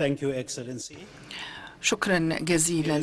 Thank you, Excellency. شكرا جزيلا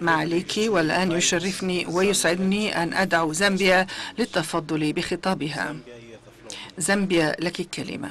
معاليك والآن يشرفني ويسعدني أن أدعو زامبيا للتفضل بخطابها. زامبيا لك الكلمة.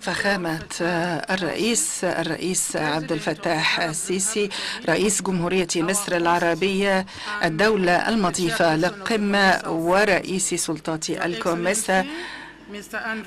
فخامة Fattah. الرئيس الرئيس عبد الفتاح السيسي رئيس جمهورية مصر العربية الدولة المضيفة للقمة ورئيس سلطات الكوميسا.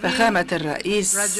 فخامة الرئيس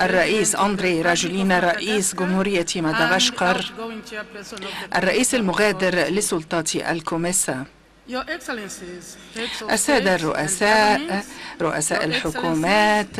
الرئيس أندري راجولينا رئيس جمهورية مدغشقر. الرئيس المغادر لسلطات الكوميسا. السادة الرؤساء رؤساء الحكومات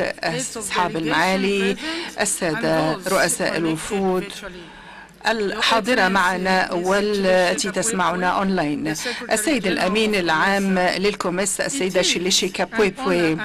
أصحاب المعالي السادة رؤساء الوفود. الحاضرة معنا والتي تسمعنا أونلاين. السيد الأمين العام للكوميسا السيدة تشيليشي كابويبوي.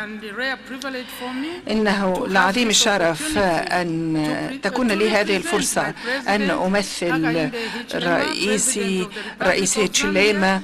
إنه لعظيم الشرف أن تكون لي هذه الفرصة أن أمثل رئيسي الرئيس هيشيليما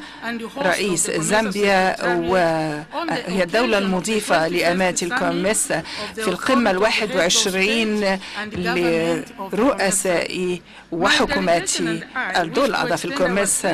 رئيس زامبيا وهي الدولة المضيفة لأمانة الكوميسا في القمة الواحد وعشرين لرؤساء وحكومات الدول الأعضاء في الكوميسا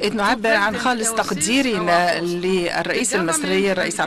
إذ نعبر عن خالص تقديرنا للرئيس المصري الرئيس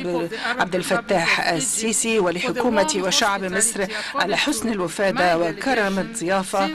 عبد الفتاح السيسي ولحكومة وشعب مصر على حسن الوفادة وكرم الضيافة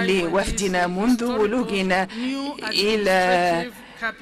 لوفدنا منذ ولوجنا إلى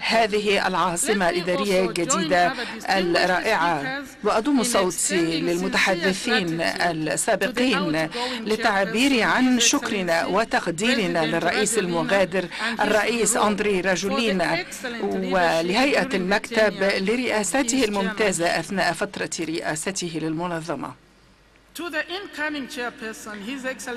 هذه العاصمة الإدارية الجديدة الرائعة. وأضم صوتي للمتحدثين السابقين للتعبير عن شكرنا وتقديرنا للرئيس المغادر الرئيس أندري راجولينا ولهيئة المكتب لرئاسته الممتازة أثناء فترة رئاسته للمنظمة.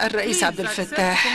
الرئيس عبد الفتاح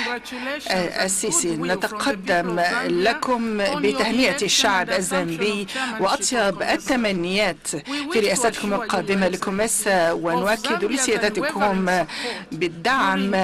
السيسي نتقدم لكم بتهنئة الشعب الزامبي وأطيب التمنيات في رئاستكم القادمة لكوميسا ونؤكد لسيادتكم بالدعم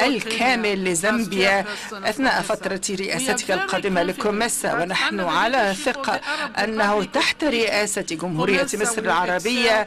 الكامل لزامبيا أثناء فترة رئاستك القادمة لكوميسا ونحن على ثقة أنه تحت رئاسة جمهورية مصر العربية.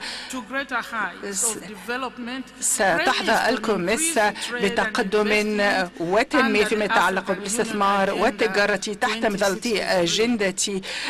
ستحظى الكوميسا بتقدم وتنمية فيما يتعلق بالاستثمار والتجارة تحت مظلة أجندة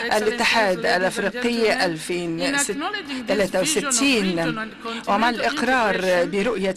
الاتحاد الأفريقي 2063 ومع الإقرار برؤية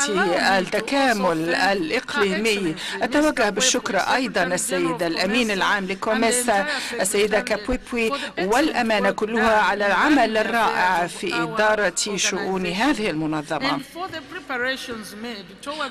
التكامل الإقليمي أتوجه بالشكر أيضا السيد الأمين العام لكوميسا السيدة كابويبوي والأمانة كلها على العمل الرائع في إدارة شؤون هذه المنظمة.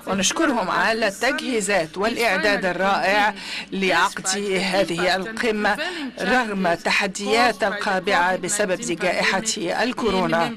ونشكرهم على التجهيزات والإعداد الرائع لعقد هذه القمة رغم التحديات القابعة بسبب جائحة الكورونا.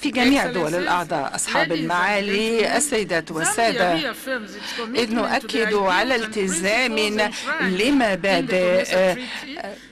في جميع دول الأعضاء أصحاب المعالي السيدات والسادة. إذ نؤكد على التزامنا لمبادئ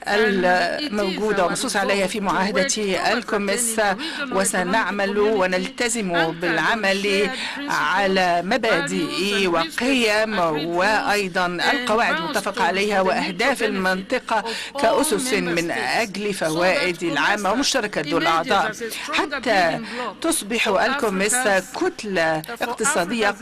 الموجودة ومنصوص عليها في معاهدة الكوميسا وسنعمل ونلتزم بالعمل على مبادئ وقيم وأيضا القواعد المتفق عليها وأهداف المنطقة كأسس من أجل فوائد العامة ومشتركة دول الأعضاء. حتى تصبح الكوميسا كتلة اقتصادية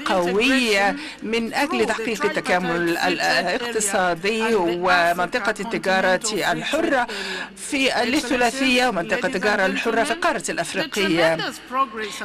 قوية من أجل تحقيق التكامل الاقتصادي ومنطقة التجارة الحرة في الثلاثية ومنطقة التجارة الحرة في القارة الأفريقية.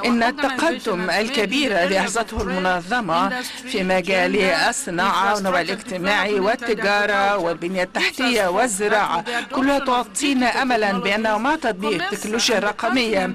إن التقدم الكبير الذي أحظته المنظمة في مجال الصناعة والنوع الاجتماعي والتجارة والبنية التحتية والزراعة. كلها تعطينا أملا بأنه مع تطبيق التكنولوجيا الرقمية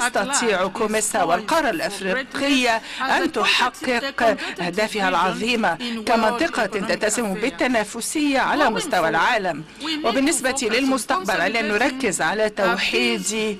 ستستطيع كوميسا والقارة الأفريقية أن تحقق أهدافها العظيمة كمنطقة تتسم بالتنافسية على مستوى العالم. وبالنسبة للمستقبل علينا نركز على توحيد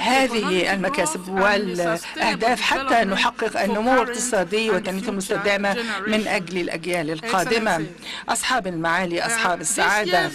هذه المكاسب والأهداف حتى نحقق النمو الاقتصادي والتنمية المستدامة من أجل الأجيال القادمة. أصحاب المعالي أصحاب السعادة.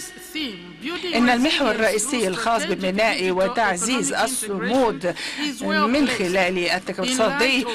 إن المحور الرئيسي الخاص ببناء وتعزيز الصمود من خلال التكامل الاقتصادي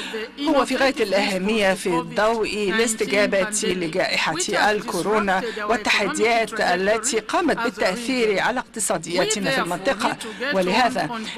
هو في غاية الأهمية في ضوء الاستجابة لجائحة الكورونا والتحديات التي قامت بالتأثير على اقتصادياتنا في المنطقة. ولهذا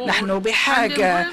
نحن بحاجة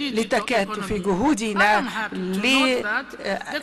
لتكاتف جهودنا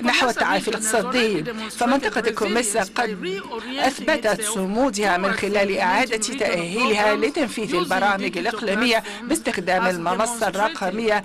نحو التعافي الاقتصادي فمنطقة الكوميسا قد أثبتت صمودها من خلال إعادة تأهيلها لتنفيذ البرامج الإقليمية باستخدام المنصة الرقمية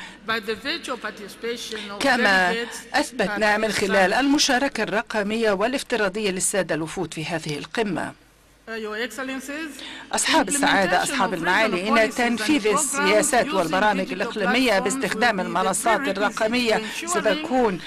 كما أثبتنا من خلال المشاركة الرقمية والافتراضية للسادة الوفود في هذه القمة. أصحاب السعادة أصحاب المعالي إن تنفيذ السياسات والبرامج الإقليمية باستخدام المنصات الرقمية ستكون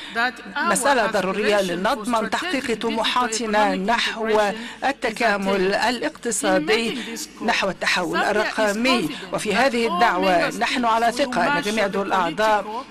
مسألة ضرورية لنضمن تحقيق طموحاتنا نحو التكامل الاقتصادي نحو التحول الرقمي. وفي هذه الدعوة نحن على ثقة أن جميع دول الأعضاء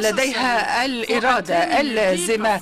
لديها الإرادة اللازمة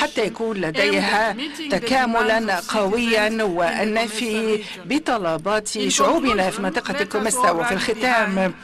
حتى يكون لديها تكاملا قويا والنفي بطلبات شعوبنا في منطقة الكوميسا وفي الختام.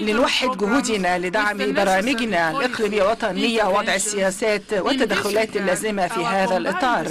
لنوحد جهودنا لدعم برامجنا الإقليمية والوطنية ووضع السياسات والتدخلات اللازمة في هذا الإطار.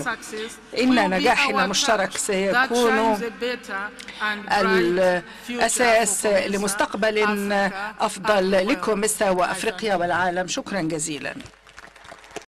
إن نجاحنا المشترك سيكون الأساس لمستقبل أفضل لكم وأفريقيا والعالم. شكرا جزيلا.